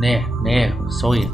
Nee, nee, sorry.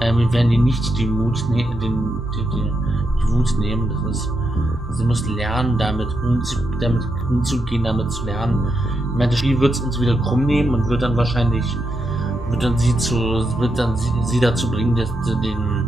Äh, wir werden die nicht die Mut, ne den, die, die, die Wut nehmen. Das ist, sie muss lernen, damit, umzu, damit umzugehen, damit zu lernen. Ich meine, das Spiel wird es uns wieder krumm nehmen und wird dann wahrscheinlich, wird dann sie zu, wird dann sie, sie dazu bringen, dass, den,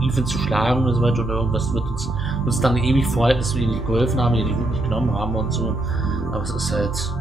Ethan zu schlagen oder so weiter oder irgendwas wird uns, uns dann ewig vorhalten, dass wir ihr nicht geholfen haben, ihr die Wut nicht genommen haben und so. Aber es ist halt,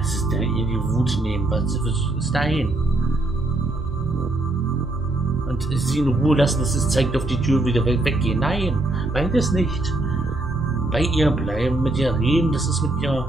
es ist der, ihr die Wut nehmen, was ist dahin? Und sie in Ruhe lassen, dass es zeigt auf die Tür wieder weggehen. Nein, beides nicht. Bei ihr bleiben, mit ihr reden, das ist mit ihr,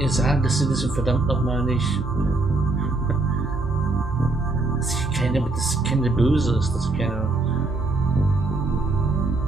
ihr sagen, dass sie das verdammt nochmal nicht. Dass sie keine, dass sie keine Böse ist, dass sie keine.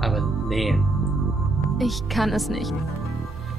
Aber nee. Ich kann es nicht.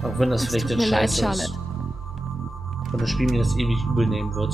Auch wenn das es vielleicht ein Scheiß ist. Und das Spiel mir das ewig übel nehmen wird.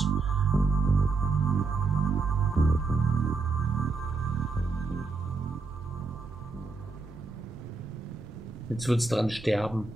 Jetzt wird es dran sterben.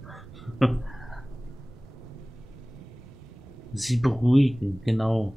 Sie beruhigen, genau.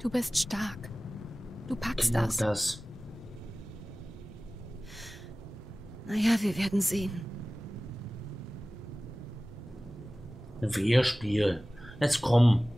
Du bist stark. Du packst genau das. das. Naja, wir werden sehen. Ein Wehrspiel. Jetzt komm.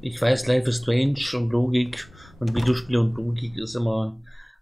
Ich weiß, Life is Strange und Logik und Videospiel und Logik ist immer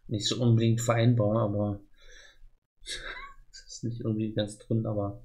nicht so unbedingt vereinbar, aber das ist nicht irgendwie ganz drin, aber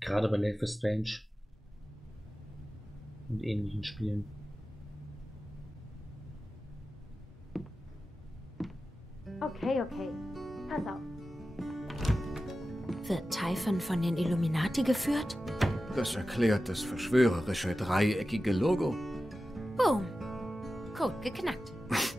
gerade bei Life is Strange und ähnlichen Spielen. Okay, okay. Pass auf. Wird Typhon von den Illuminati geführt? Das erklärt das verschwörerische dreieckige Logo. Boom. Code geknackt.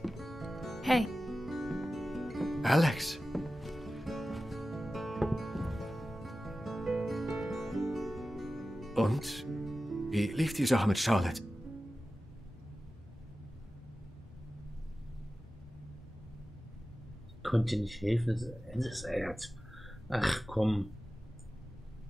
Hey. Alex. Und? Wie lief die Sache mit Charlotte? Konnte nicht helfen. Das ist, Ach komm.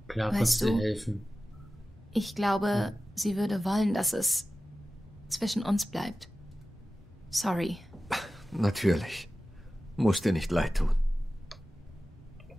Klar kannst du helfen. Ich glaube, hm. sie würde wollen, dass es zwischen uns bleibt. Sorry. Natürlich. Muss dir nicht leid tun.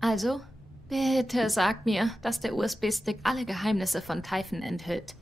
Also, bitte sag mir, dass der USB-Stick alle Geheimnisse von Typhon enthüllt.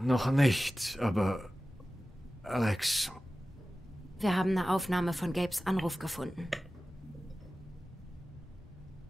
Noch nicht, aber... Alex... Wir haben eine Aufnahme von Gabes Anruf gefunden.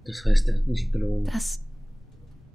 Das heißt, er hat nicht gelogen. Das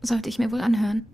sollte ich mir wohl anhören.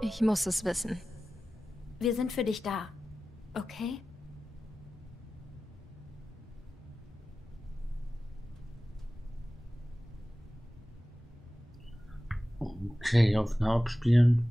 Ich muss es wissen. Wir sind für dich da. Okay? Okay, Aufnahme abspielen.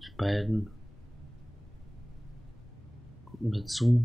Die beiden gucken mir zu.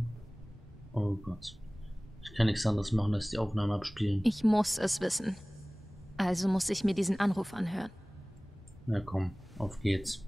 Oh Gott. Ich kann nichts anderes machen, als die Aufnahme abspielen. Ich muss es wissen. Also muss ich mir diesen Anruf anhören. Na komm, auf geht's.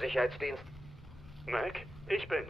Sicherheitsdienst. Mac, ich bin's.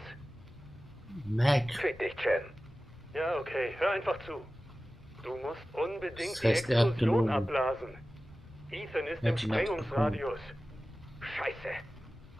Mac. Fick dich, Chen. Ja, okay, hör einfach zu. Du musst unbedingt Das heißt, die er hat Explosion abblasen. Ethan ist im Sprengungsradius. Scheiße.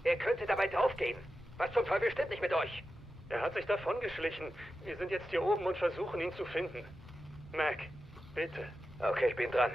Er könnte dabei draufgehen. Was zum Teufel stimmt nicht mit euch? Er hat sich davongeschlichen. Wir sind jetzt hier oben und versuchen ihn zu finden. Mac, bitte. Okay, ich bin dran.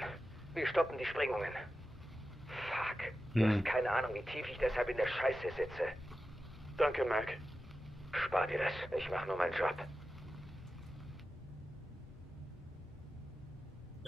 Wir stoppen die Sprengungen. Fuck. Du Hm. hast keine Ahnung, wie tief ich deshalb in der Scheiße sitze. Danke, Mac. Spar dir das. Ich mache nur meinen Job.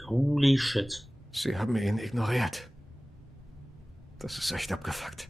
Holy shit. Sie haben ihn ignoriert. Das ist echt abgefuckt.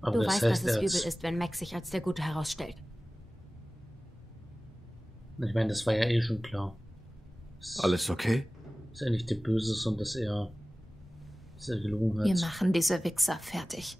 Aber Du das weißt, heißt, dass es übel ist, wenn Max sich als der Gute herausstellt. Ich meine, das war ja eh schon klar. Dass, Alles okay? Dass er nicht der Böse ist und dass er, dass er gelogen hat. Wir machen diese Wichser fertig.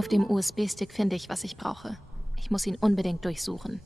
Auf dem USB-Stick finde ich, was ich brauche. Ich muss ihn unbedingt durchsuchen.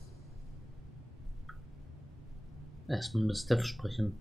Erstmal mit Steph sprechen.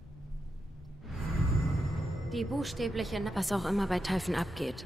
Die buchstäbliche, Na was auch immer bei Typhon abgeht,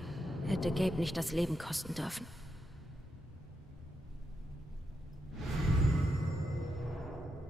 hätte Gabe nicht das Leben kosten dürfen.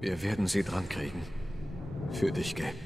Wir werden sie drankriegen. Für dich, Gabe.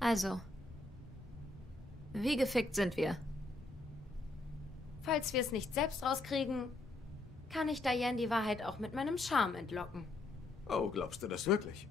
Also. Wie gefickt sind wir? Falls wir es nicht selbst rauskriegen, kann ich Diane die Wahrheit auch mit meinem Charme entlocken. Oh, glaubst du das wirklich?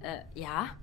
Äh, ja?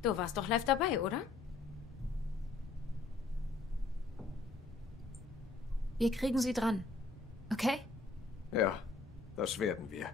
Du warst doch live dabei, oder? Wir kriegen sie dran. Okay? Ja, das werden wir.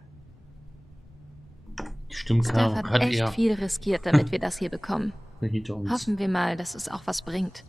Stimmkarte Steph hat hat echt er viel riskiert, damit wir das hier bekommen. Hoffen wir mal, dass es auch was bringt.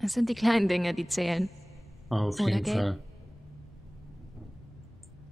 Es sind die kleinen Dinge, die zählen. Auf Oder jeden Gabe? Fall.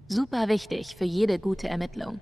Super wichtig für jede gute Ermittlung.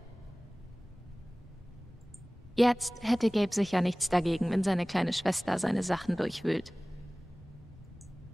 Jetzt hätte Gabe sicher nichts dagegen, wenn seine kleine Schwester seine Sachen durchwühlt.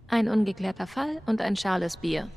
Ein ungeklärter Fall und ein schales Bier.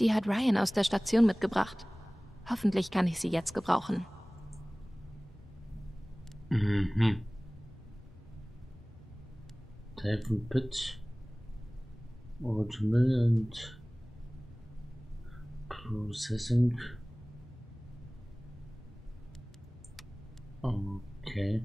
Die hat Ryan aus der Station mitgebracht. Hoffentlich kann ich sie jetzt gebrauchen. Mhm. Typhon Pit. Old Mill und Processing. Okay.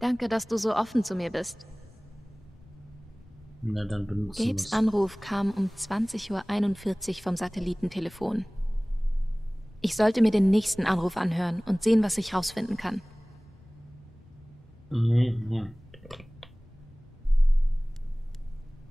Danke, dass du so offen zu mir bist. Na dann benutzen Gabes es. Anruf kam um 20.41 Uhr vom Satellitentelefon. Ich sollte mir den nächsten Anruf anhören und sehen, was ich rausfinden kann. Mhm.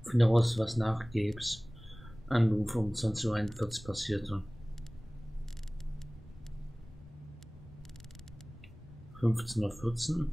Finde raus, was nach Gabes Anruf um 20.41 Uhr passierte. 15.14 Uhr.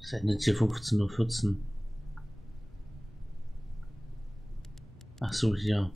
Es endet hier 15.14 Uhr. Ach so, hier.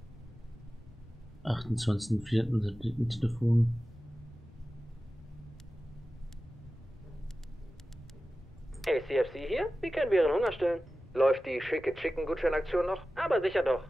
28.04. Satellitentelefon. ACFC hier? Wie können wir Ihren Hunger stillen? Läuft die schicke Chicken-Gutscheinaktion noch? Aber sicher doch.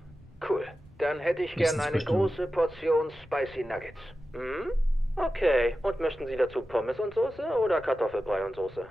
Cool. Dann hätte ich gern eine bestimmt- große Portion Spicy Nuggets. Hm? Okay. Und möchten Sie dazu Pommes und Soße oder Kartoffelbrei und Soße?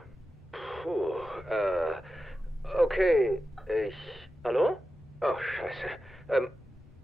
Puh, äh, okay, ich... Hallo? Oh, scheiße. Ähm,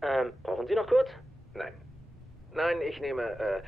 Ähm, brauchen Sie noch kurz? nein. Nein, ich nehme, äh,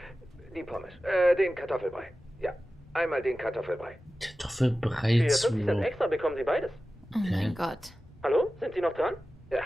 die Pommes. Äh, den Kartoffelbrei. Ja, einmal den Kartoffelbrei. Kartoffelbrei Für zu. 50 Cent extra bekommen Sie beides. Oh Okay. mein Gott. Hallo? Sind Sie noch dran? Ja.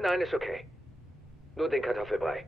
Nein, ist okay. Nur den Kartoffelbrei.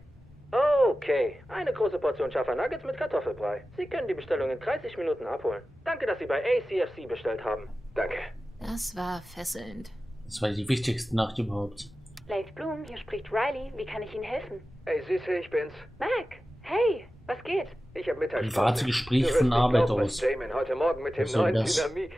Okay. Eine große Portion scharfer Nuggets mit Kartoffelbrei. Sie können die Bestellung in 30 Minuten abholen. Danke, dass Sie bei ACFC bestellt haben. Danke. Das war fesselnd. Das war die wichtigste Nacht überhaupt. Late Bloom, hier spricht Riley. Wie kann ich Ihnen helfen? Hey, Süße, ich bin's. Mac, hey, was geht? Ich habe Mittagsschlaf. Private Gespräch von Arbeit aus. Damon heute Morgen mit dem neuen das? Dynamik...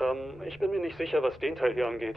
Ähm, ich bin mir nicht sicher, was den Teil hier angeht.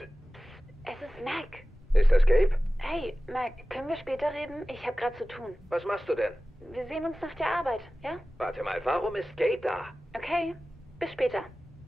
Es ist Mac. Ist das Gabe? Hey, Mac, können wir später reden? Ich habe gerade zu tun. Was machst du denn? Wir sehen uns nach der Arbeit, ja? Warte mal, warum ist Gabe da? Okay, bis später.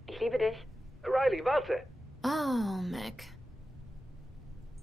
Ich liebe dich. Riley, warte. Oh, Mac.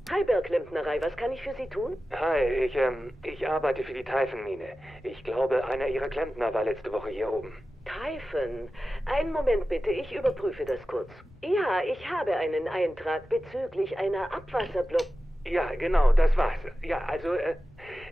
Hi, Berglindnerei, was kann ich für Sie tun? Hi, ich, ähm, ich arbeite für die Typhon-Mine. Ich glaube, einer Ihrer Klempner war letzte Woche hier oben. Typhon. Einen Moment bitte, ich überprüfe das kurz. Ja, ich habe einen Eintrag bezüglich einer Abwasserblock. Ja, genau, das war's. Ja, also, äh,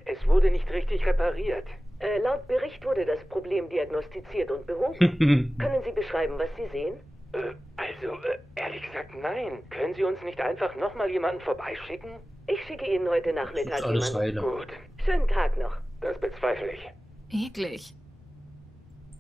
es wurde nicht richtig repariert. Äh, laut Bericht wurde das Problem diagnostiziert und behoben. Können Sie beschreiben, was Sie sehen? Äh, also, äh, ehrlich gesagt, nein. Können Sie uns nicht einfach nochmal jemanden vorbeischicken? Ich schicke Ihnen heute Nachmittag Ist alles jemanden. heile. Gut, Schönen Tag noch. das bezweifle ich. Eklig.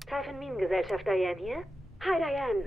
Typhon Minengesellschaft Diane hier? Hi, Diane.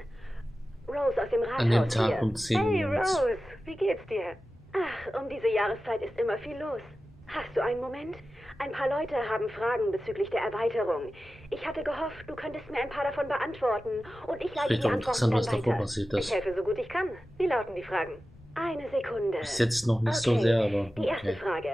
Rose aus dem Rathaus An dem Tag hier. um 10 Hey. Rose, wie geht's dir? Ach, um diese Jahreszeit ist immer viel los. Hast du einen Moment? Ein paar Leute haben Fragen bezüglich der Erweiterung. Ich hatte gehofft, du könntest mir ein paar davon beantworten und ich leite die Antworten was davor weiter. passiert Ich ist. helfe so gut ich kann. Wie lauten die Fragen? Eine Sekunde. Bis jetzt noch nicht so Okay, sehr, aber Die erste okay. Frage.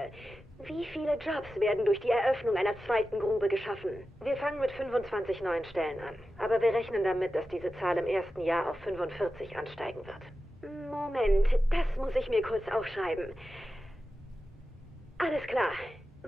Wie viele Jobs werden durch die Eröffnung einer zweiten Grube geschaffen? Wir fangen mit 25 neuen Stellen an. Aber wir rechnen damit, dass diese Zahl im ersten Jahr auf 45 ansteigen wird. Moment, das muss ich mir kurz aufschreiben. Alles klar.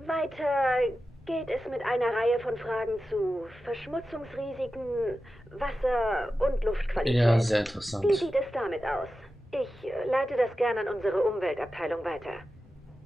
Weiter geht es mit einer Reihe von Fragen zu Verschmutzungsrisiken, Wasser und Luftqualität. Ja, sehr interessant. Wie sieht es damit aus? Ich leite das gerne an unsere Umweltabteilung weiter.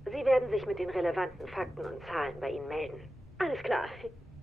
Sie werden sich mit den relevanten Fakten und Zahlen bei Ihnen melden. Alles klar,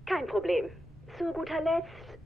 kein Problem. Zu guter Letzt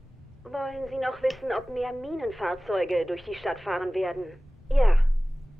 wollen Sie noch wissen, ob mehr Minenfahrzeuge durch die Stadt fahren werden. Ja,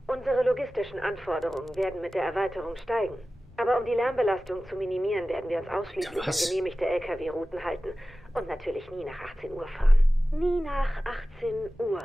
unsere logistischen Anforderungen werden mit der Erweiterung steigen. Aber um die Lärmbelastung zu minimieren, werden wir uns ausschließlich an genehmigte Lkw-Routen halten und natürlich nie nach 18 Uhr fahren. Nie nach 18 Uhr.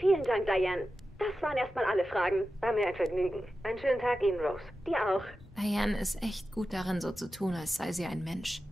Vielen Dank, Diane. Das waren erstmal alle Fragen. War mir ein Vergnügen. Einen schönen Tag Ihnen, Rose. Dir auch. Diane ist echt gut darin, so zu tun, als sei sie ein Mensch.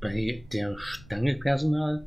Bei der Stange Personal?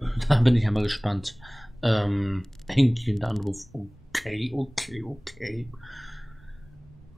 Da bin ich ja mal gespannt. Ähm, Henkin, der Anruf. Okay, okay, okay.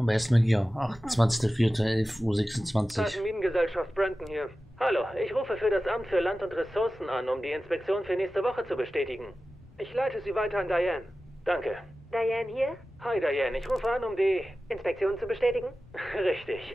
Aber erstmal hier, 28.04.11.26 Uhr. Minengesellschaft Brandon hier. Hallo, ich rufe für das Amt für Land und Ressourcen an, um die Inspektion für nächste Woche zu bestätigen. Ich leite Sie weiter an Diane. Danke. Diane hier? Hi Diane, ich rufe an, um die... Inspektion zu bestätigen? Richtig.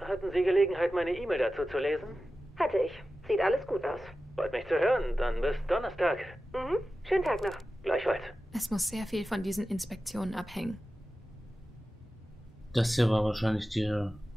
Hatten Sie Gelegenheit, meine E-Mail dazu zu lesen? Hatte ich. Sieht alles gut aus. Freut mich zu hören. Dann bis Donnerstag. Mhm. Schönen Tag noch. Gleichfalls. Es muss sehr viel von diesen Inspektionen abhängen. Das hier war wahrscheinlich die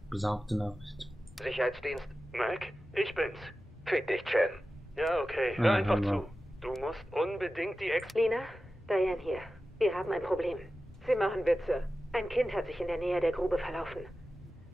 besagte Nachricht. Sicherheitsdienst. Mac, ich bin's. Fick dich, Chen. Ja, okay. Hör Ja, einfach zu. Du musst unbedingt die Ex... Lina, Diane hier. Wir haben ein Problem. Sie machen Witze. Ein Kind hat sich in der Nähe der Grube verlaufen.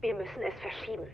Wir müssen es verschieben.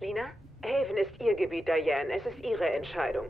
Lina? Haven ist Ihr Gebiet, Diane. Es ist Ihre Entscheidung.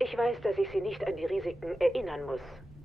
Ich weiß, dass ich Sie nicht an die Risiken erinnern muss.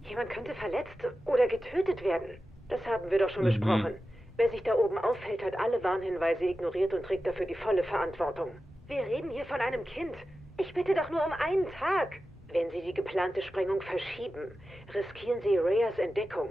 Jemand könnte verletzt oder getötet werden. Das haben wir doch schon Mhm. besprochen. Wer sich da oben aufhält, hat alle Warnhinweise ignoriert und trägt dafür die volle Verantwortung. Wir reden hier von einem Kind. Ich bitte doch nur um einen Tag. Wenn Sie die geplante Sprengung verschieben, riskieren Sie Reyes Entdeckung.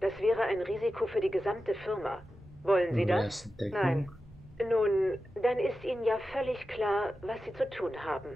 Das wäre ein Risiko für die gesamte Firma. Wollen Sie das? Nein. Nun, dann ist Ihnen ja völlig klar, was Sie zu tun haben.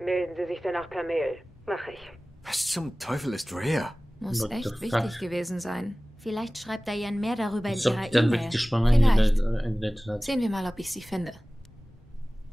Melden Sie sich danach per Mail. Mach ich. Was zum Teufel ist Rhea? Muss echt wichtig gewesen sein. Vielleicht schreibt Diane mehr darüber in ob ihrer die dann E-Mail. wirklich die Spannung Vielleicht. eingeleitet äh, hat. Sehen wir mal, ob ich sie finde.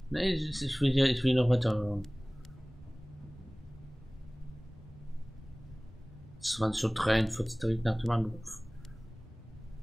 Nee, ich, ich will ja, ich will noch weiter hören. 20.43 Uhr direkt nach dem Anruf.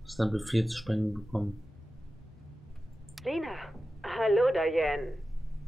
Hast dann Befehl zu sprengen bekommen. Lena. Hallo, Diane.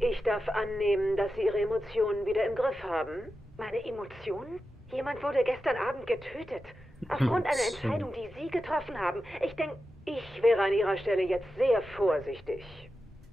Ich darf annehmen, dass Sie Ihre Emotionen wieder im Griff haben. Meine Emotionen? Jemand wurde gestern Abend getötet. Aufgrund einer So. Entscheidung, die Sie getroffen haben. Ich denke, Ich wäre an Ihrer Stelle jetzt sehr vorsichtig.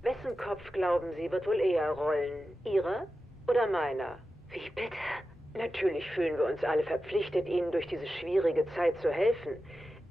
Wessen Kopf glauben Sie wird wohl eher rollen? Ihrer oder meiner? wie bitte? Natürlich fühlen wir uns alle verpflichtet, Ihnen durch diese schwierige Zeit zu helfen.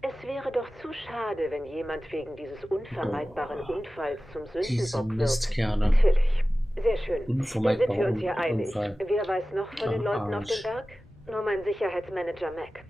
Es wäre doch zu schade, wenn jemand wegen dieses unvermeidbaren Unfalls zum Sündenbock wird. Natürlich. Sehr schön. Dann sind wir uns hier einig. Unfall. Wer weiß noch von den Leuten auf Arsch. dem Berg? Nur mein Sicherheitsmanager Mac.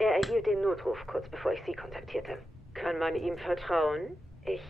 Er erhielt den Notruf kurz bevor ich Sie kontaktierte. Kann man ihm vertrauen? Ich.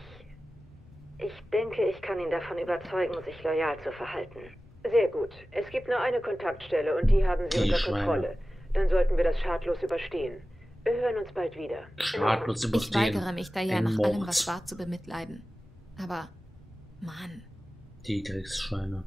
Ich denke, ich kann ihn davon überzeugen, sich loyal zu verhalten. Sehr gut. Es gibt nur eine Kontaktstelle und die haben Sie Die unter Schweine. Kontrolle. Dann sollten wir das schadlos überstehen. Wir hören uns bald wieder. Schadlos Ich überstehen. weigere mich, Diane Ein nach Mord. allem, was war, zu bemitleiden. Aber, Mann, Die Drecksschweine.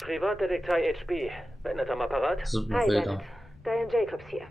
Privatdetektiv HB. Bennett am Apparat? So Hi. Bennett. Diane Jacobs hier.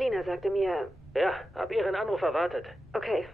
Lina sagte mir, Ja, hab Ihren Anruf erwartet. okay,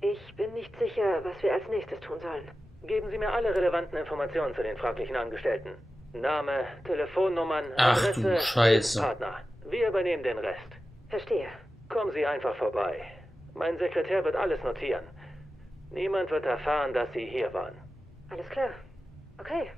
ich bin nicht sicher, was wir als nächstes tun sollen. Geben Sie mir alle relevanten Informationen zu den fraglichen Angestellten. Name, Telefonnummern, Ach Adresse, du Scheiße. Partner. Wir übernehmen den Rest. Verstehe. Kommen Sie einfach vorbei. Mein Sekretär wird alles notieren. Niemand wird erfahren, dass Sie hier waren. Alles klar. Okay.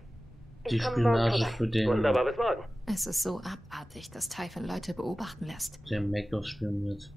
Die Ich komme morgen Spionage für den, Wunderbar, bis morgen. Es ist so abartig, dass Typhon Leute beobachten lässt. der Mac ausspioniert.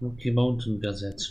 Rocky Mountain Gazette.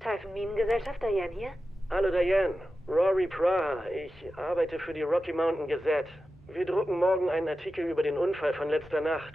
Typhon Minengesellschaft, Diane hier. Hallo Diane, Rory Praha. Ich arbeite für die Rocky Mountain Gazette. Wir drucken morgen einen Artikel über den Unfall von letzter Nacht.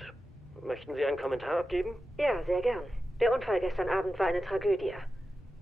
Möchten Sie einen Kommentar abgeben? Ja, sehr gern. Der Unfall gestern Abend war eine Tragödie.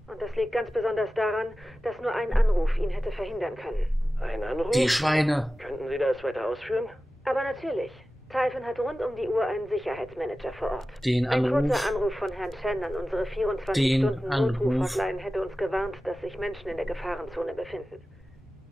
Und das liegt ganz besonders daran, dass nur ein Anruf ihn hätte verhindern können. Ein Anruf? Die Schweine. Könnten Sie das weiter ausführen? Aber natürlich. Typhon hat rund um die Uhr einen Sicherheitsmanager vor Ort. Den Ein Anruf. kurzer Anruf von Herrn Chen an unsere Den 24-Stunden-Notruf-Hotline hätte uns gewarnt, dass sich Menschen in der Gefahrenzone befinden.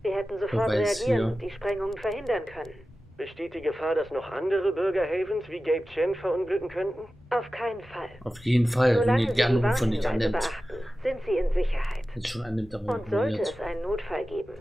Wir hätten sofort reagieren und die Sprengungen verhindern können. Besteht die Gefahr, dass noch andere Bürger Havens wie Gabe Chen verunglücken könnten? Auf keinen Fall. Auf jeden Fall, wenn Solange ihr Sie die Anrufe nicht annimmt. beachten, sind Sie in Sicherheit. Jetzt schon annimmt, dann Und sollte es einen Notfall geben,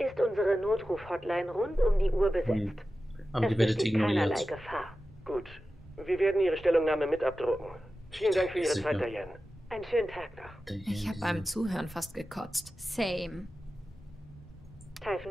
ist unsere Notruf-Hotline rund um die Uhr besetzt. Hm. Aber es die werdet besteht keinerlei ignoriert. Gefahr. Gut. Wir werden Ihre Stellungnahme mit abdrucken. Vielen Dank für Ihre Sicher. Zeit, Diane. Einen schönen Tag noch. Ich habe beim Zuhören fast gekotzt. Same.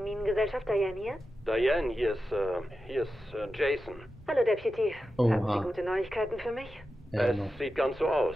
Minengesellschaft, Diane hier. Diane, hier ist, äh, hier ist äh, Jason. Hallo, Deputy. Oha. Haben Sie gute Neuigkeiten für mich? Ja, es genau. sieht ganz so aus.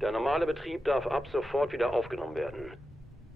Der normale Betrieb darf ab sofort wieder aufgenommen werden.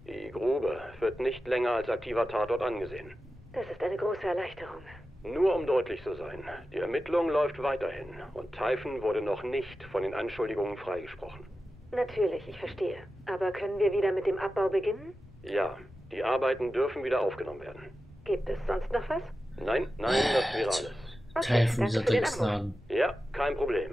Die Grube wird nicht länger als aktiver Tatort angesehen. Das ist eine große Erleichterung. Nur um deutlich zu sein, die Ermittlung läuft weiterhin und Typhon wurde noch nicht von den Anschuldigungen freigesprochen. Natürlich, ich verstehe. Aber können wir wieder mit dem Abbau beginnen? Ja, die Arbeiten dürfen wieder aufgenommen werden. Gibt es sonst noch was? Nein, nein, das wäre alles. Okay, von dieser. Drecksladen. Ja, kein Problem.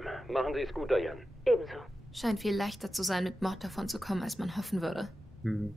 Machen Sie es gut, Diane. Ebenso. Scheint viel leichter zu sein, mit Mord davon zu kommen, als man hoffen würde. Hm.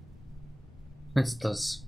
Ist das.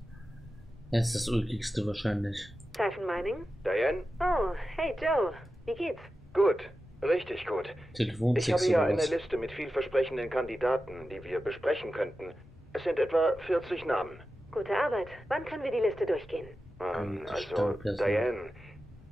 Ist das ulkigste wahrscheinlich. Typhon Mining? Diane? Oh, hey Joe. Wie geht's? Gut, richtig gut. Ich habe hier eine? Liste mit vielversprechenden Kandidaten, die wir besprechen könnten. Es sind etwa 40 Namen. Gute Arbeit. Wann können wir die Liste durchgehen? Ähm, also. Diane,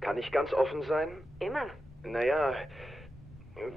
kann ich ganz offen sein? Immer. Naja,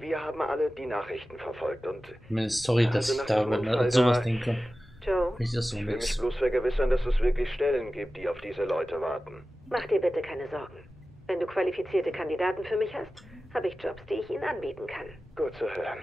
wir haben alle die Nachrichten verfolgt und Ich meine, sorry, dass Also ich nach da an sowas denke. Joe, Ich das so ich will mich bloß vergewissern, dass es wirklich Stellen gibt, die auf diese Leute warten. Mach dir bitte keine Sorgen. Wenn du qualifizierte Kandidaten für mich hast, habe ich Jobs, die ich ihnen anbieten kann. Gut zu hören.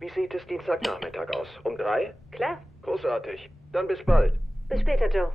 Wie sieht es Dienstagnachmittag aus? Um drei? Klar. Großartig. Dann bis bald. Bis später, Joe.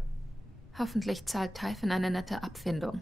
Hoffentlich zahlt Typhon eine nette Abfindung.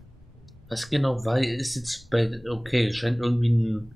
Was genau war, ist jetzt bei. Okay, scheint irgendwie ein.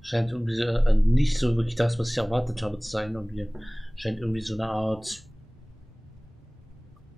Scheint irgendwie äh, nicht so wirklich das, was ich erwartet habe zu sein. Irgendwie scheint irgendwie so eine Art.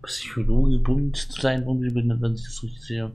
Psychologebund zu sein, irgendwie, wenn, wenn ich das richtig sehe.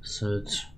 Das ist halt.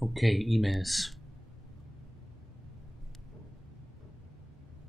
Okay, E-Mails.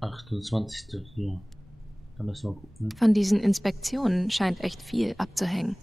28. hier. Da müssen wir gucken. Von diesen Inspektionen scheint echt viel abzuhängen.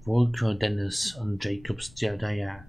Volker Dennis und Jacobs Diane.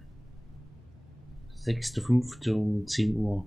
6.5. um 10 Uhr.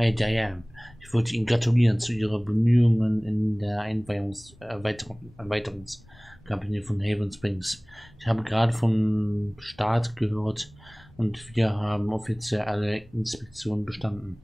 Hi Diane, ich wollte Ihnen gratulieren zu Ihrer Bemühungen in der Einweihungs Erweiterung Erweiterungskampagne von Haven Springs. Ich habe gerade vom Staat gehört und wir haben offiziell alle Inspektionen bestanden.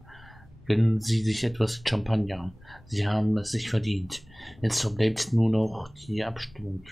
Gönnen Sie sich etwas Champagner. Sie haben es sich verdient. Jetzt verbleibt nur noch die Abstimmung.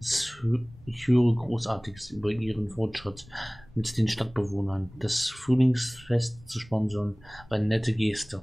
Ich höre Großartiges über Ihren Fortschritt mit den Stadtbewohnern. Das Frühlingsfest zu sponsern war eine nette Geste.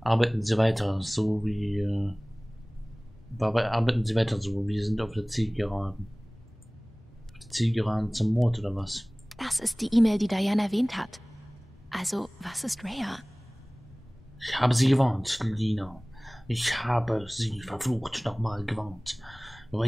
Arbeiten Sie weiter, so wie. äh, Arbeiten Sie weiter so. Wir sind auf der Zielgeraden. Auf der Zielgeraden zum Mord oder was? Das ist die E-Mail, die Diane erwähnt hat. Also, was ist Rhea? Ich habe Sie gewarnt, Lina. Ich habe Sie verflucht nochmal gewarnt. Aber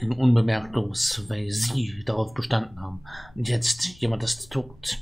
ging unbemerkt los, weil Sie darauf bestanden haben. Und jetzt jemand ist tot.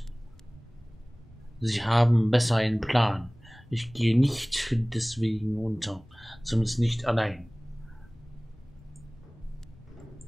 Sie haben besser einen Plan. Ich gehe nicht deswegen unter. Zumindest nicht allein.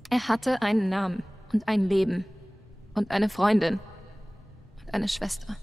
Er hatte einen Namen und ein Leben und eine Freundin und eine Schwester.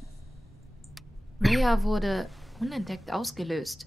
Rhea wurde unentdeckt ausgelöst.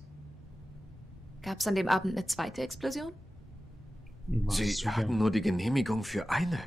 Gab es an dem Abend eine zweite Explosion? Sie hatten nur die Genehmigung für eine.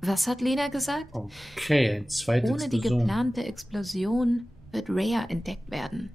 Was hat Lena gesagt? Okay, zweite Ohne die Explosion. geplante Explosion wird Rhea entdeckt werden.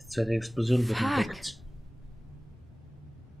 Die zweite Explosion wird Fuck. entdeckt.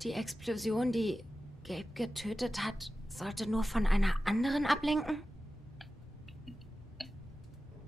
Die Explosion, die Gabe getötet hat, sollte nur von einer anderen ablenken?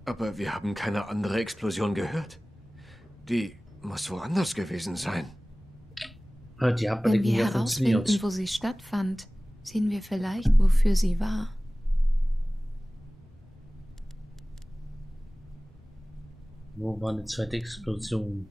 Aber wir haben keine andere Explosion gehört. Die muss woanders gewesen sein. Die Wenn wir herausfinden, wo sie stattfand, sehen wir vielleicht, wofür sie war. Wo war eine zweite Explosion?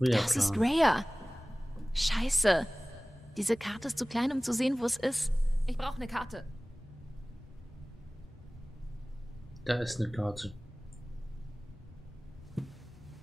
Rhea das ist Rhea. Scheiße. Diese Karte ist zu klein, um zu sehen, wo es ist. Ich brauche eine Karte. Da ist eine Karte.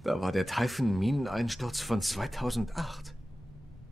Da war der Typhon-Mineneinsturz von 2008.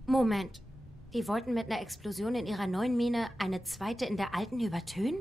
Moment. Die wollten mit einer Explosion in ihrer neuen Mine eine zweite in der alten übertönen?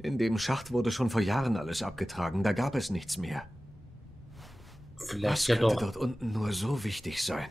In dem Schacht wurde schon vor Jahren alles abgetragen. Da gab es nichts mehr. Vielleicht Was ja könnte doch. dort unten nur so wichtig sein?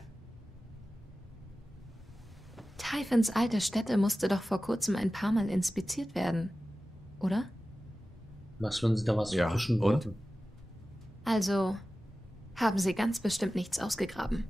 Typhons alte Stätte musste doch vor kurzem ein paar Mal inspiziert werden. Oder? Was, wenn sie da was Ja, und? wollten? Also haben sie ganz bestimmt nichts ausgegraben.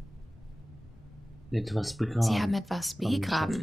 Etwas begraben. Sie haben etwas begraben.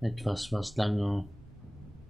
Etwas, was lange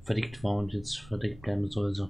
verdeckt war und jetzt verdeckt bleiben sollte.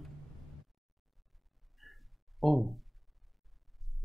Oh.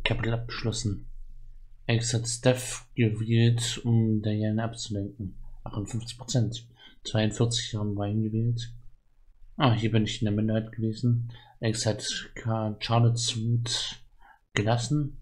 Kapitel abgeschlossen. X hat Steph gewählt, um Diane abzulenken. 58%. 42 haben Ryan gewählt. Ah, hier bin ich in der Minderheit gewesen. X hat Charlotte's Wut gelassen.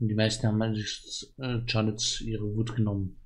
Und die meisten haben eigentlich äh, Charlotte ihre Wut genommen.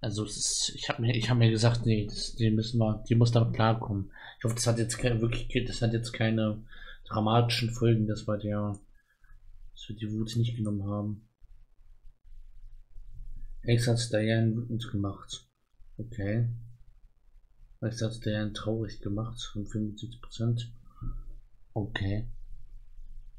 Also ist, ich habe mir, habe mir gesagt, nee, das, die müssen wir, die muss damit klarkommen. Ich hoffe, das hat jetzt keine, wirklich, das hat jetzt keine dramatischen Folgen, dass wir der, dass wir die Wut nicht genommen haben. Ex hat Diane wütend gemacht. Okay. Ex hat Diane traurig gemacht, um 75%. Okay.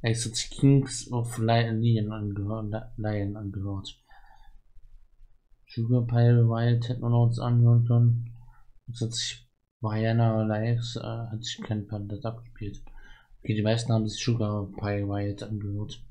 Ex hat Kings of Lion angehört, Lion angehört. Sugar Pile Wild hätten wir uns anhören können. Jetzt hat sich Mariana Lives äh, hat sich kein Pandas abgespielt. Okay, die meisten haben sich Sugar Pie Wild angehört.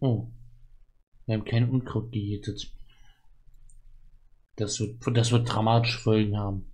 Oh. Wir haben kein Unkraut gejätet. Das wird, das wird dramatische Folgen haben.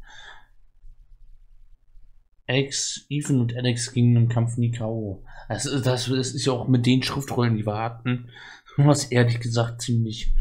Alex, Ethan und Alex gingen im Kampf nie K.O. Das, ist- das, das ist ja auch mit den Schriftrollen, die wir hatten, was ehrlich gesagt ziemlich,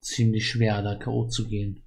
ziemlich schwer, da K.O. zu gehen.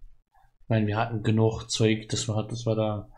Ich meine, wir hatten genug Zeug, das war, das war da,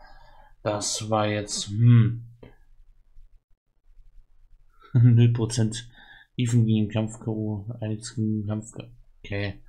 das war jetzt, hm. 0% Ethan ging im Kampf K.O., Alex ging im Kampf K.O. Okay.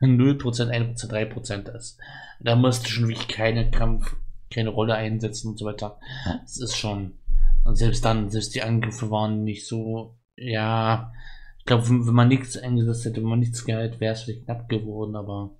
0%, 1%, 3% das. Da musste schon wirklich keine Kampf, keine Rolle einsetzen und so weiter. Das ist schon. Und selbst dann, selbst die Angriffe waren nicht so, ja. Ich glaube, wenn, man nichts eingesetzt hätte, wenn man nichts geheilt, wäre es vielleicht knapp geworden, aber.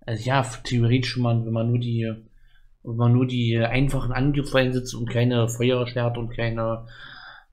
Also ja, theoretisch, wenn man, wenn man nur die, wenn man nur die einfachen Angriffe einsetzt und keine Feuerschwert und keine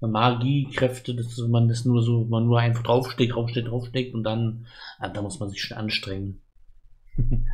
Magiekräfte, dass man das nur so, man nur einfach draufsteckt, draufsteckt, draufsteckt und dann, ah, da muss man sich schon anstrengen,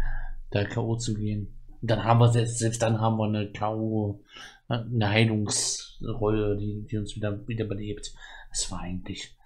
da K.O. zu gehen. Und dann haben wir selbst, selbst dann haben wir eine K.O., äh, eine Heilungsrolle, die, die uns wieder, wieder belebt. Es war eigentlich,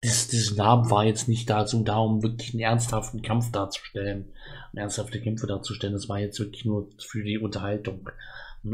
das, das Lab war jetzt nicht dazu da, um wirklich einen ernsthaften Kampf darzustellen, um ernsthafte Kämpfe darzustellen. Das war jetzt wirklich nur für die Unterhaltung,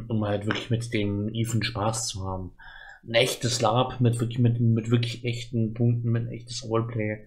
um halt wirklich mit dem Ethan Spaß zu haben ein echtes Lab mit wirklich, mit, mit wirklich echten Punkten, mit echtes Roleplay,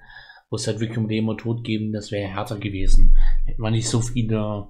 wo es halt wirklich um Leben und Tod geben, das wäre härter gewesen. Hätten wir nicht so viele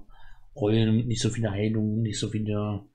Rollen, nicht so viele Heilungen, nicht so viele,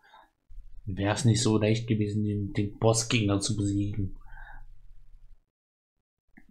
wäre es nicht so leicht gewesen, den, den Bossgegner zu besiegen.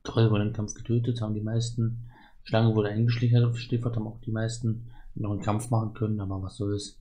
Troll wurde im Kampf getötet, haben die meisten. Schlange wurde Stiefert, haben auch die meisten noch einen Kampf machen können, aber was soll's.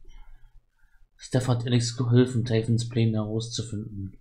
Steph hat Alex geholfen, Typhons Pläne herauszufinden.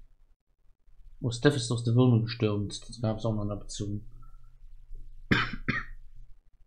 Oh, Steph ist aus der Wohnung gestürmt. Das gab es auch noch eine Option.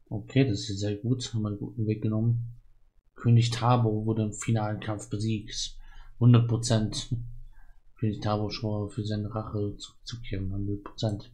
Okay, das ist sehr gut. Haben wir einen guten Weg genommen. König Tabo wurde im finalen Kampf besiegt. 100%. König Tabo schwor für seine Rache zurückzukehren. 100%.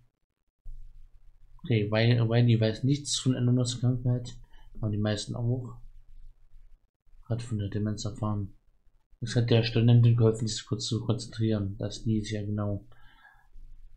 Okay, Wiley weiß nichts von Enonos Krankheit. Aber die meisten auch. Hat von der Demenz erfahren. Es hat der Studentin geholfen, sich kurz zu konzentrieren. Das ließ ja genau.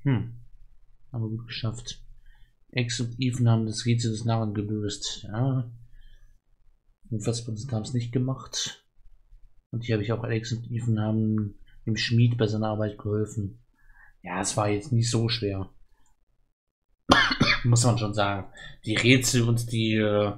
Hm. Aber gut geschafft. Ex und Ethan haben das Rätsel des Narren gelöst. Ja. 45% haben es nicht gemacht. Und hier habe ich auch Alex und Ethan haben dem Schmied bei seiner Arbeit geholfen. Ja, es war jetzt nicht so schwer. muss man schon sagen. Die Rätsel und die, äh,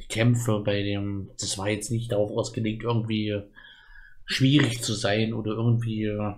die Kämpfe bei dem, das war jetzt nicht darauf ausgelegt, irgendwie schwierig zu sein oder irgendwie äh,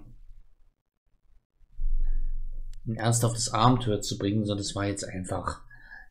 ein ernsthaftes Abenteuer zu bringen, sondern es war jetzt einfach,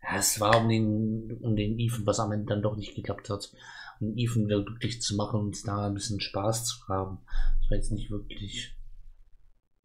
ja, es war um den, um den Ethan, was am Ende dann doch nicht geklappt hat, um Ethan wieder glücklich zu machen und da ein bisschen Spaß zu haben. Das war jetzt nicht wirklich,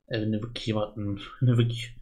äh, wenn du wirklich jemanden, wenn du wirklich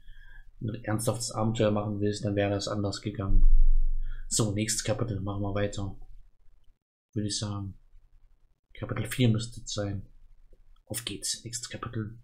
ein ernsthaftes Abenteuer machen willst, dann wäre das anders gegangen. So, nächstes Kapitel, machen wir weiter. Würde ich sagen. Kapitel 4 müsste es sein. Auf geht's, nächstes Kapitel.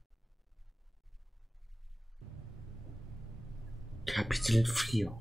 Kapitel 4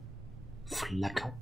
Flacker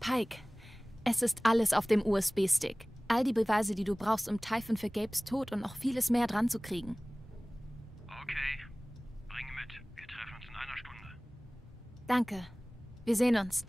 Pike, es ist alles auf dem USB-Stick. All die Beweise, die du brauchst, um Typhon für Gabes Tod und noch vieles mehr dran zu kriegen. Okay. Bring mit. Wir treffen uns in einer Stunde. Danke. Wir sehen uns.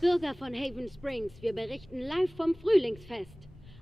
Bürger von Haven Springs, wir berichten live vom Frühlingsfest.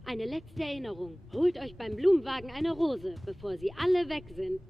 Eine letzte Erinnerung. Holt euch beim Blumenwagen eine Rose, bevor sie alle weg sind.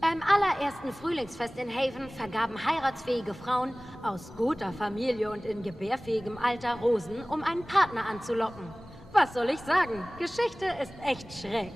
Beim allerersten Frühlingsfest in Haven vergaben heiratsfähige Frauen aus guter Familie und in gebärfähigem Alter Rosen, um einen Partner anzulocken. Was soll ich sagen? Geschichte ist echt schräg.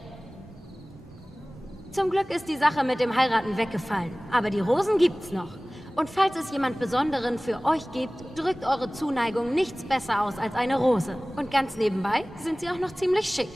Zum Glück ist die Sache mit dem Heiraten weggefallen, aber die Rosen gibt's noch. Und falls es jemand Besonderen für euch gibt, drückt eure Zuneigung nichts besser aus als eine Rose. Und ganz nebenbei sind sie auch noch ziemlich schick.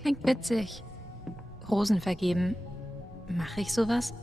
Klingt witzig. Rosen vergeben. Mache ich sowas?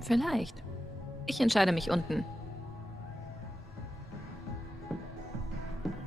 Vielleicht. Ich entscheide mich unten.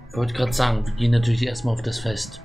Ich wollte gerade sagen, wir gehen natürlich erstmal auf das Fest.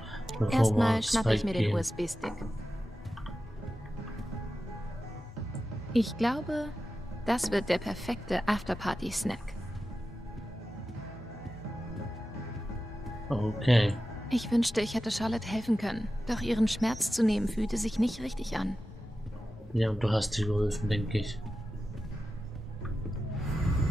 Erstmal schnappe ich mir den USB-Stick. Ich glaube, das wird der perfekte Afterparty-Snack. Okay. Ich wünschte, ich hätte Charlotte helfen können. Doch ihren Schmerz zu nehmen fühlte sich nicht richtig an. Ja, und du hast dir geholfen, denke ich.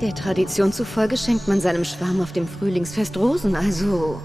Der Tradition zufolge schenkt man seinem Schwarm auf dem Frühlingsfest Rosen, also...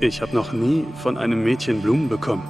Ich habe noch nie von einem Mädchen Blumen bekommen.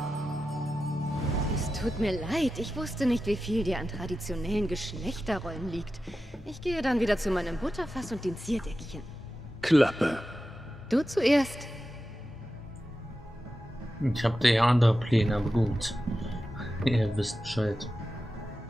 Tut mir leid, ich wusste nicht, wie viel dir an traditionellen Geschlechterrollen liegt. Ich gehe dann wieder zu meinem Butterfass und den Zierdeckchen. Klappe. Du zuerst. Ich habe da ja andere Pläne, aber gut. Ihr wisst Bescheid.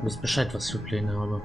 Ihr wisst Bescheid, was ich für Pläne habe.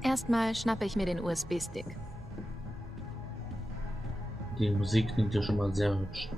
Erstmal schnappe ich mir den USB-Stick. Die Musik klingt ja schon mal sehr hübsch.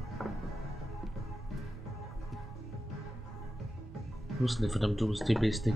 Wo ist denn der verdammte USB-Stick?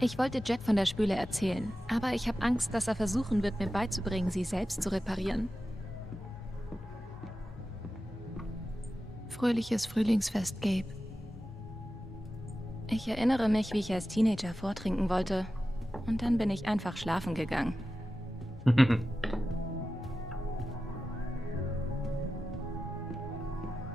Ich wollte Jet von der Spüle erzählen, aber ich habe Angst, dass er versuchen wird, mir beizubringen, sie selbst zu reparieren. Fröhliches Frühlingsfest, Gabe. Ich erinnere mich, wie ich als Teenager vortrinken wollte. Und dann bin ich einfach schlafen gegangen.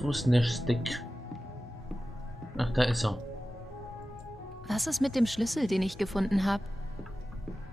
Wo ist der Stick? Ach, da ist er. Was ist mit dem Schlüssel, den ich gefunden habe?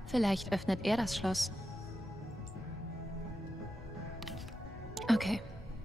Vielleicht öffnet er das Schloss. Okay,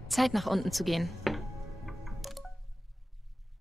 Zeit nach unten zu gehen.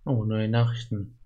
Oh, neue Nachrichten.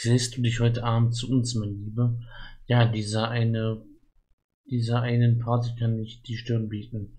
Gesellst du dich heute Abend zu uns, mein Lieber? Ja, dieser eine, dieser einen Party kann ich die Stirn bieten.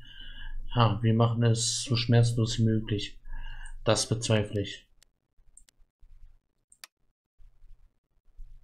Ha, wir machen es so schmerzlos wie möglich. Das bezweifle ich.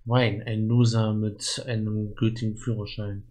Wein, ein Loser mit einem gültigen Führerschein.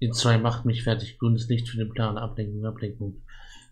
Ihr zwei macht mich fertig. Grünes Licht für den Plan. Ablenkung, Ablenkung.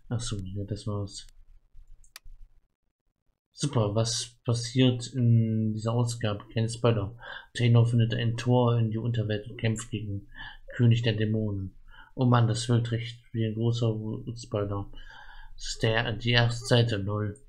Achso, ja, das war's. Super, was passiert in dieser Ausgabe? Kein Spoiler. Taylor findet ein Tor in die Unterwelt und kämpft gegen König der Dämonen. Oh Mann, das wirkt recht wie ein großer Spoiler. Das ist der, die erste Seite, null.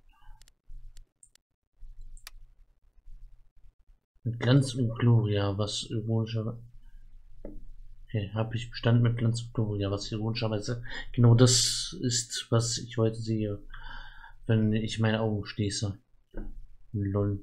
Mit Glanz und Gloria, was ironischer. Okay, habe ich Bestand mit Glanzvictoria, was ironischerweise genau das ist, was ich heute sehe, wenn ich meine Augen schließe. Lol.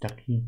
Ducky.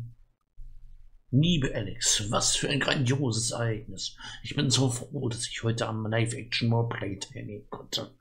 Liebe Alex, was für ein grandioses Ereignis. Ich bin so froh, dass ich heute am Live-Action-Roleplay teilnehmen konnte.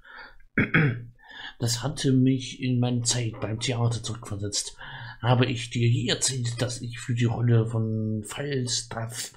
Das hatte mich in meine Zeit beim Theater zurückversetzt. Habe ich dir je erzählt, dass ich für die Rolle von Falstaff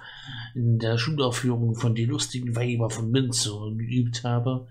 in der Schulaufführung von Die lustigen Weiber von Minze geübt habe?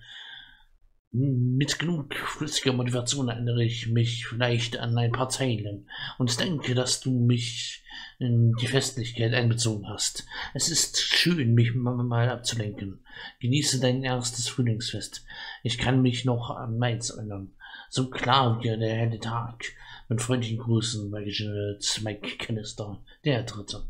Mit genug flüssiger Motivation erinnere ich mich vielleicht an ein paar Zeilen und denke, dass du mich in die Festlichkeit einbezogen hast. Es ist schön, mich mal abzulenken. Genieße dein erstes Frühlingsfest. Ich kann mich noch an Mainz erinnern. So klar wie der helle Tag. Mit freundlichen Grüßen, Mike Cannister, der Dritte.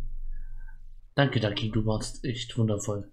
Danke, Ducky, du warst echt wundervoll.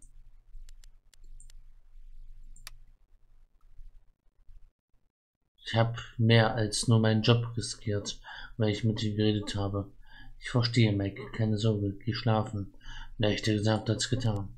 Ich habe mehr als nur meinen Job riskiert, weil ich mit dir geredet habe. Ich verstehe, Mike. Keine Sorge, geh schlafen. Leichter gesagt als getan.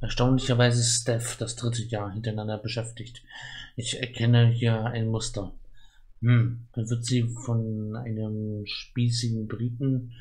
Erstaunlicherweise ist Steph das dritte Jahr hintereinander beschäftigt. Ich erkenne hier ein Muster. Hm, dann wird sie von einem spießigen Briten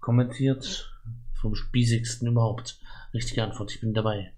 kommentiert. Vom spießigsten überhaupt. Richtige Antwort, ich bin dabei.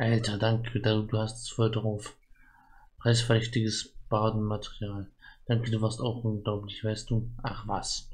Alter, danke, du hast es voll drauf. Preisverdächtiges Badenmaterial. Danke, du warst auch unglaublich, weißt du? Ach was.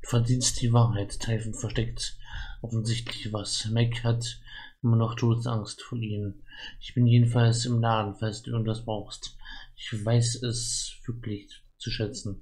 Du verdienst die Wahrheit. Typhon versteckt offensichtlich was. Mac hat immer noch Todesangst vor ihnen. Ich bin jedenfalls im Laden, falls du irgendwas brauchst. Ich weiß es wirklich zu schätzen.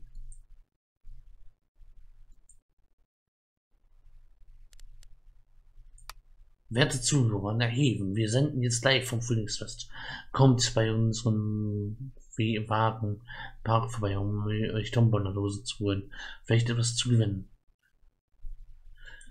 Werte Zuhörer und Erheben, wir senden jetzt live vom Frühlingsfest. Kommt bei unserem Wagen Park vorbei, um euch Tombola-Lose zu holen. Vielleicht etwas zu gewinnen.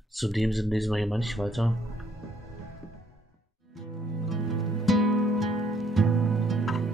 Zu dem Sinn lesen wir hier mal nicht weiter.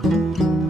Musik